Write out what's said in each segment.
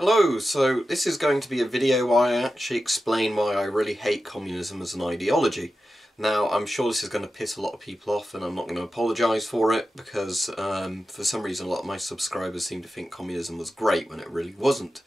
Hello, so this is going to be a video where I actually explain why I really hate communism as an ideology. Now, I'm sure this is going to piss a lot of people off and I'm not going to apologise for it because um, for some reason a lot of my subscribers seem to think communism was great when it really wasn't.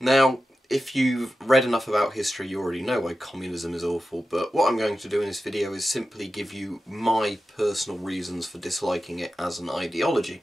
Now, if you've read enough about history you already know why communism is awful, but what I'm going to do in this video is simply give you my personal reasons for disliking it as an ideology.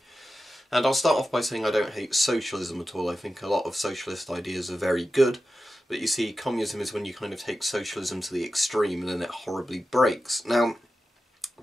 And I'll start off by saying I don't hate socialism at all. I think a lot of socialist ideas are very good. But you see, communism is when you kind of take socialism to the extreme and then it horribly breaks. Now,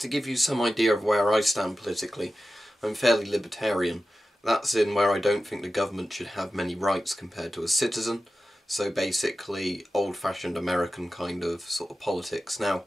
to give you some idea of where I stand politically, I'm fairly libertarian. That's in where I don't think the government should have many rights compared to a citizen. So basically, old-fashioned American kind of sort of politics. Now,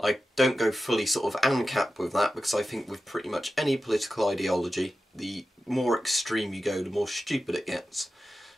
I don't go fully sort of ANCAP with that because I think with pretty much any political ideology, the more extreme you go, the more stupid it gets.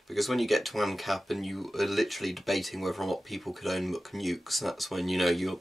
Because when you get to ANCAP and you are literally debating whether or not people could own nukes, that's when you know you're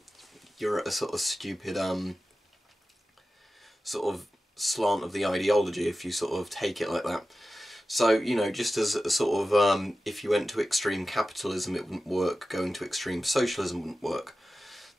you're at a sort of stupid um sort of slant of the ideology if you sort of take it like that. So, you know, just as a sort of, um, if you went to extreme capitalism it wouldn't work, going to extreme socialism wouldn't work.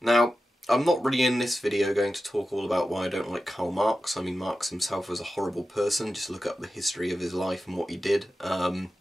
Now, I'm not really in this video going to talk all about why I don't like Karl Marx. I mean, Marx himself was a horrible person. Just look up the history of his life and what he did. Um,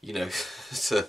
you know, to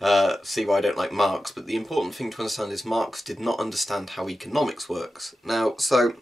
uh, see why I don't like Marx. But the important thing to understand is Marx did not understand how economics works. Now, so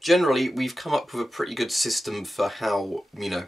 generally we've come up with a pretty good system for how, you know,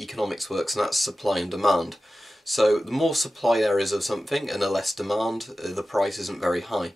economics works, and that's supply and demand. So the more supply there is of something and the less demand, uh, the price isn't very high.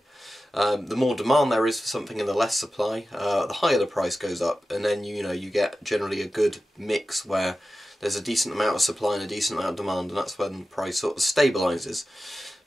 Um, the more demand there is for something and the less supply, uh, the higher the price goes up, and then you know you get generally a good mix where there's a decent amount of supply and a decent amount of demand, and that's when the price sort of stabilises.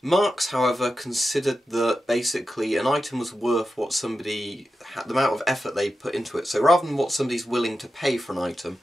Marx, however, considered that basically an item was worth what somebody, had, the amount of effort they put into it. So rather than what somebody's willing to pay for an item,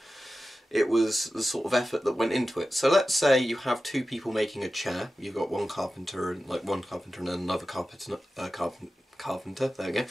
it was the sort of effort that went into it. So let's say you have two people making a chair. You've got one carpenter and like one carpenter and another carpenter. Uh, carpenter, carpenter. There we go.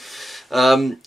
Um,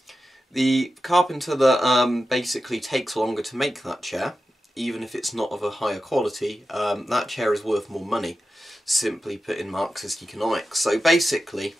the carpenter that um, basically takes longer to make that chair, even if it's not of a higher quality, um, that chair is worth more money. Simply put in Marxist economics. So basically,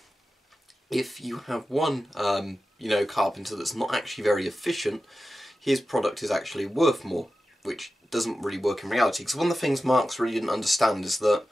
if you have one, um, you know, carpenter that's not actually very efficient, his product is actually worth more which doesn't really work in reality. Because one of the things Marx really didn't understand is that,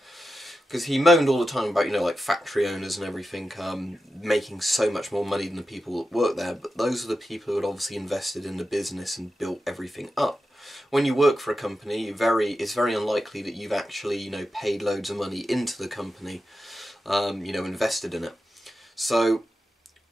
because he moaned all the time about, you know, like factory owners and everything um, making so much more money than the people that work there, but those are the people who had obviously invested in the business and built everything up. When you work for a company, very it's very unlikely that you've actually, you know, paid loads of money into the company, um, you know, invested in it. So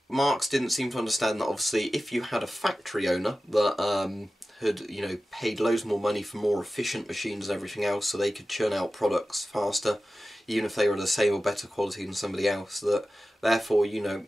Marx didn't seem to understand that obviously if you had a factory owner that um, had you know paid loads more money for more efficient machines and everything else so they could churn out products faster even if they were the same or better quality than somebody else that therefore you know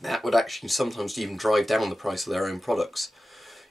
that would actually sometimes even drive down the price of their own products.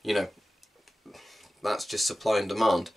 You know that's just supply and demand.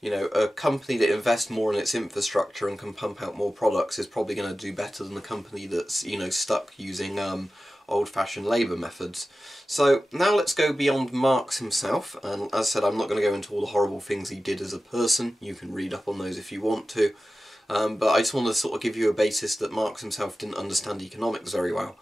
You know a company that invests more in its infrastructure and can pump out more products is probably going to do better than a company that's you know stuck using um, old-fashioned labour methods. So now let's go beyond Marx himself, and as I said I'm not going to go into all the horrible things he did as a person, you can read up on those if you want to, um, but I just want to sort of give you a basis that Marx himself didn't understand economics very well.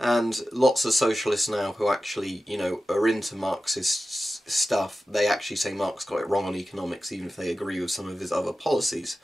And lots of socialists now who actually, you know, are into Marxist stuff, they actually say Marx got it wrong on economics even if they agree with some of his other policies.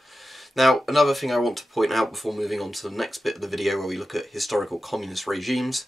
Now, another thing I want to point out before moving on to the next bit of the video where we look at historical communist regimes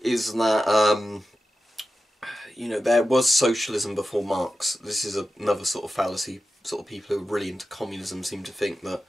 is that, um, you know, there was socialism before Marx. This is another sort of fallacy. Sort of people who are really into communism seem to think that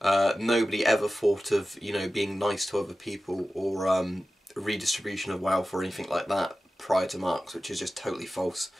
uh, nobody ever thought of, you know, being nice to other people or um, redistribution of wealth or anything like that prior to Marx, which is just totally false.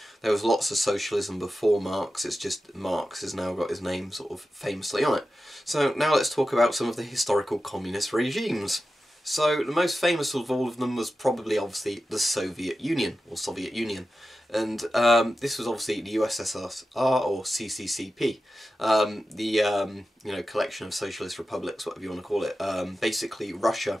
There was lots of socialism before Marx, it's just Marx has now got his name sort of famously on it. So now let's talk about some of the historical communist regimes. So the most famous of all of them was probably obviously the Soviet Union, or Soviet Union. And um, this was obviously the USSR or CCCP, um, the um, you know collection of socialist republics, whatever you want to call it. Um, basically, Russia,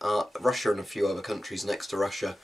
uh, Russia, and a few other countries next to Russia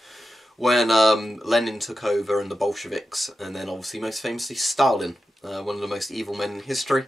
when um, Lenin took over and the Bolsheviks, and then obviously most famously Stalin, uh, one of the most evil men in history.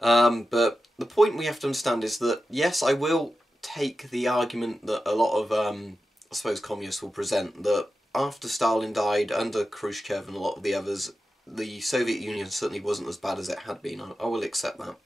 Um, but the point we have to understand is that, yes, I will take the argument that a lot of, um, I suppose, communists will present that after Stalin died, under Khrushchev and a lot of the others, the Soviet Union certainly wasn't as bad as it had been. I, I will accept that.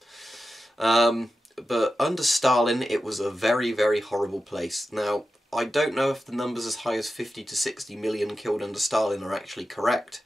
Um, but under Stalin, it was a very, very horrible place. Now, I don't know if the numbers as high as 50 to 60 million killed under Stalin are actually correct,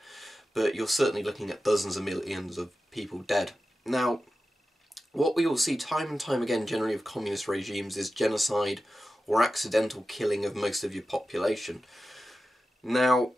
but you're certainly looking at dozens of millions of people dead. Now, what we will see time and time again generally of communist regimes is genocide or accidental killing of most of your population. Now,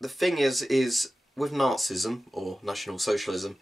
the thing is, is with Nazism or National Socialism,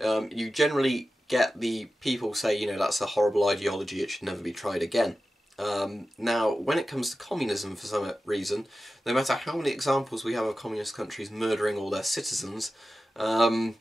um, you generally get the people say, you know, that's a horrible ideology, it should never be tried again. Um, now, when it comes to communism, for some reason, no matter how many examples we have of communist countries murdering all their citizens, um,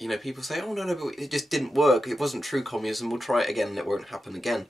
you know, people say, oh no, no, but it just didn't work. It wasn't true communism. We'll try it again, and it won't happen again.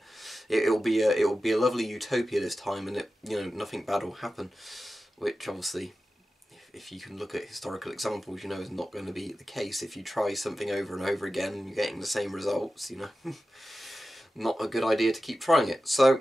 It, will be a, it will be a lovely utopia this time, and it, you know, nothing bad will happen. Which obviously, if, if you can look at historical examples, you know, is not going to be the case. If you try something over and over again, and you're getting the same results, you know, not a good idea to keep trying it. So,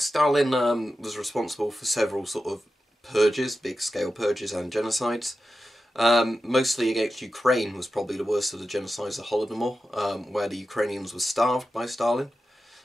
Stalin um, was responsible for several sort of purges, big-scale purges and genocides. Um, mostly against Ukraine was probably the worst of the genocides of Holodomor, um, where the Ukrainians were starved by Stalin.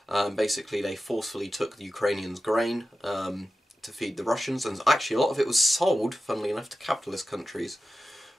Um, basically, they forcefully took the Ukrainians' grain um, to feed the Russians, and actually a lot of it was sold, funnily enough, to capitalist countries.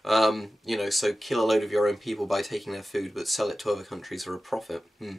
Um, you know, so kill a load of your own people by taking their food, but sell it to other countries for a profit. Hmm.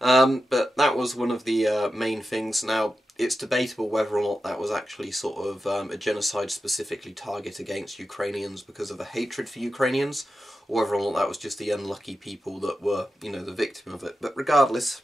Um, but that was one of the uh, main things. Now, it's debatable whether or not that was actually sort of um, a genocide specifically target against Ukrainians because of a hatred for Ukrainians, or whether or not that was just the unlucky people that were, you know, the victim of it. But regardless,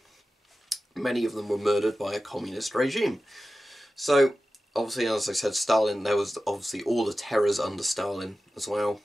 many of them were murdered by a communist regime. So, obviously, as I said, Stalin, there was obviously all the terrors under Stalin as well,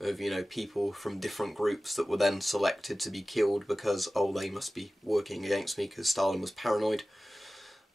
of, you know, people from different groups that were then selected to be killed because, oh, they must be working against me because Stalin was paranoid.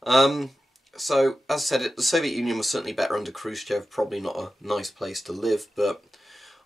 Um, so, as I said, it, the Soviet Union was certainly better under Khrushchev, probably not a nice place to live, but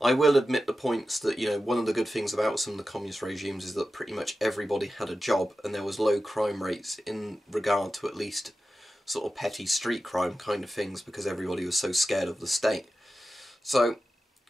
I will admit the points that, you know, one of the good things about some of the communist regimes is that pretty much everybody had a job and there was low crime rates in regard to at least sort of petty street crime kind of things because everybody was so scared of the state. So,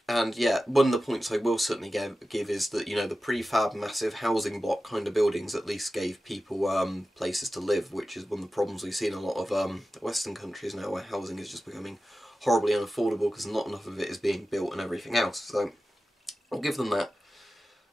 and yeah, one of the points I will certainly give, give is that, you know, the prefab massive housing block kind of buildings at least gave people um, places to live, which is one of the problems we see in a lot of um, Western countries now where housing is just becoming horribly unaffordable because not enough of it is being built and everything else. So I'll give them that.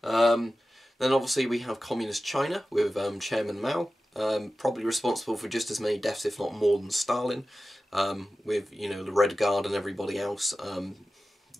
Um, then obviously we have Communist China with um, Chairman Mao, um, probably responsible for just as many deaths, if not more, than Stalin, um, with you know the Red Guard and everybody else um,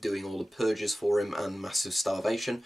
doing all the purges for him and massive starvation.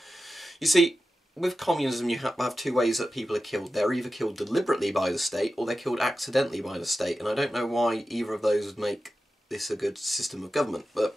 You see, with communism you have two ways that people are killed. They're either killed deliberately by the state or they're killed accidentally by the state. And I don't know why either of those would make this a good system of government. But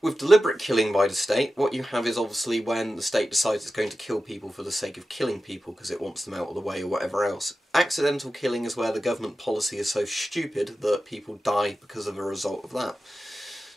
with deliberate killing by the state, what you have is obviously when the state decides it's going to kill people for the sake of killing people because it wants them out of the way or whatever else. Accidental killing is where the government policy is so stupid that people die because of a result of that.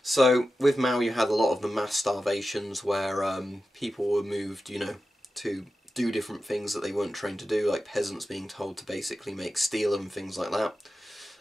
So with Mao you had a lot of the mass starvations where um, people were moved, you know, to do different things that they weren't trained to do, like peasants being told to basically make steel and things like that.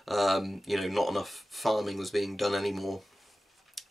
Um, you know, not enough farming was being done anymore.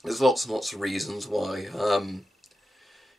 There's lots and lots of reasons why, um,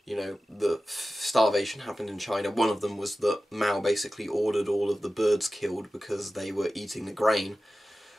you know, the starvation happened in China. One of them was that Mao basically ordered all of the birds killed because they were eating the grain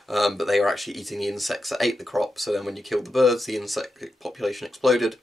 um, but they were actually eating the insects that ate the crops. So then when you killed the birds, the insect population exploded,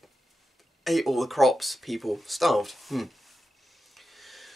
ate all the crops, people starved. Hmm.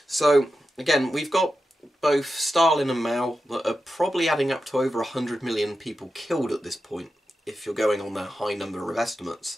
So again, we've got both Stalin and Mao that are probably adding up to over 100 million people killed at this point, if you're going on their high number of estimates.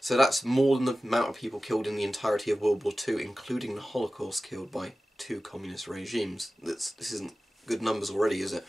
So that's more than the amount of people killed in the entirety of World War II, including the Holocaust killed by two communist regimes. That's, this isn't good numbers already, is it?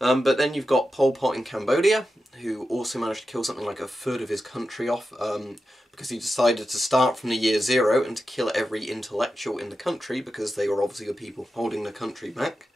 Um, but then you've got Pol Pot in Cambodia, who also managed to kill something like a third of his country off um, because he decided to start from the year zero and to kill every intellectual in the country because they were obviously the people holding the country back.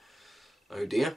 Oh dear.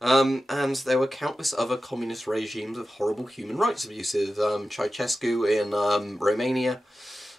Um, and there were countless other communist regimes of horrible human rights abuses. Um, Ceausescu in um, Romania,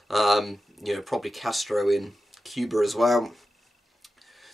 um, you know, probably Castro in Cuba as well.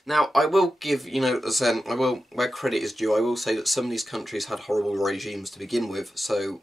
Now, I will give, you know, as I will, where credit is due, I will say that some of these countries had horrible regimes to begin with, so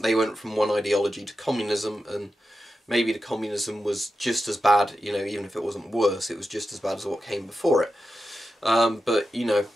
they went from one ideology to communism, and maybe the communism was just as bad, you know, even if it wasn't worse, it was just as bad as what came before it. Um, but, you know,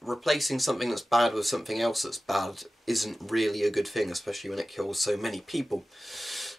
replacing something that's bad with something else that's bad isn't really a good thing, especially when it kills so many people.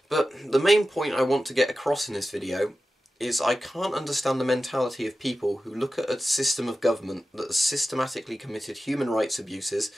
But the main point I want to get across in this video is I can't understand the mentality of people who look at a system of government that has systematically committed human rights abuses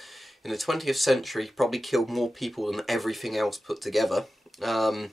in the 20th century, probably killed more people than everything else put together. Um,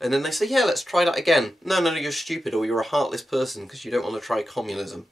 and then they say, yeah, let's try that again. No, no, no, you're stupid or you're a heartless person because you don't want to try communism.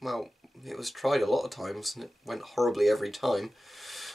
Well, it was tried a lot of times and it went horribly every time.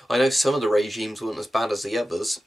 I know some of the regimes weren't as bad as the others,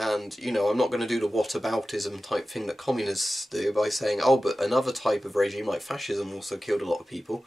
and, you know, I'm not going to do the whataboutism type thing that communists do by saying, oh, but another type of regime like fascism also killed a lot of people.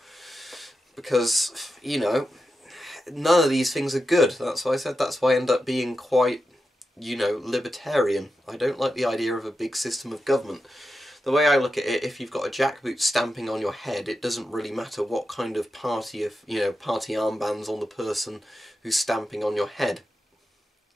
Because, you know, none of these things are good. That's why I said that's why I end up being quite, you know, libertarian. I don't like the idea of a big system of government. The way I look at it, if you've got a jackboot stamping on your head, it doesn't really matter what kind of party of, you know, party armbands on the person who's stamping on your head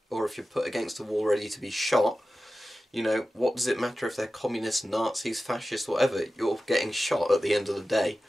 or if you're put against a wall ready to be shot, you know, what does it matter if they're communists, Nazis, fascists, whatever? You're getting shot at the end of the day.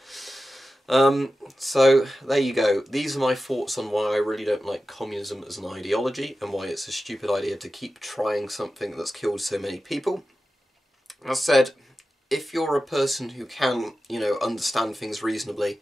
Um, so, there you go. These are my thoughts on why I really don't like communism as an ideology and why it's a stupid idea to keep trying something that's killed so many people. As said, if you're a person who can, you know, understand things reasonably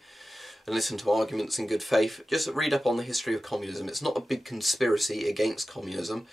and listen to arguments in good faith. Just read up on the history of communism. It's not a big conspiracy against communism.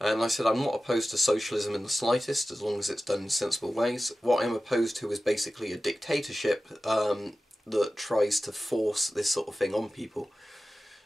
And I said I'm not opposed to socialism in the slightest, as long as it's done in sensible ways. What I'm opposed to is basically a dictatorship um, that tries to force this sort of thing on people.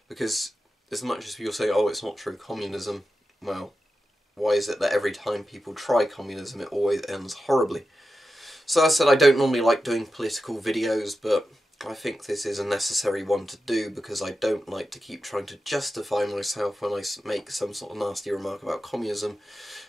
Because as much as people say, oh, it's not true communism, well, why is it that every time people try communism it always ends horribly? So I said I don't normally like doing political videos, but I think this is a necessary one to do because I don't like to keep trying to justify myself when I make some sort of nasty remark about communism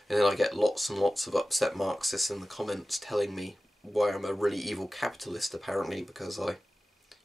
and then I get lots and lots of upset Marxists in the comments telling me why I'm a really evil capitalist apparently because I,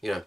you know,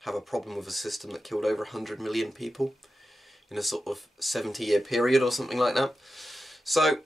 have a problem with a system that killed over 100 million people in a sort of 70 year period or something like that. So,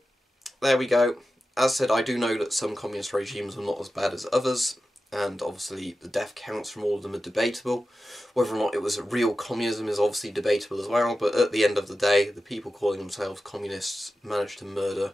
there we go. As said, I do know that some communist regimes are not as bad as others, and obviously the death counts from all of them are debatable. Whether or not it was real communism is obviously debatable as well, but at the end of the day, the people calling themselves communists managed to murder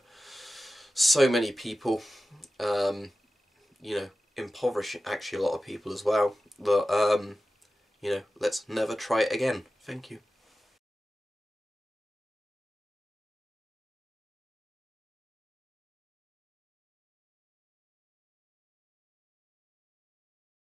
so many people, um, you know, impoverish actually a lot of people as well, that, um, you know, let's never try it again. Thank you.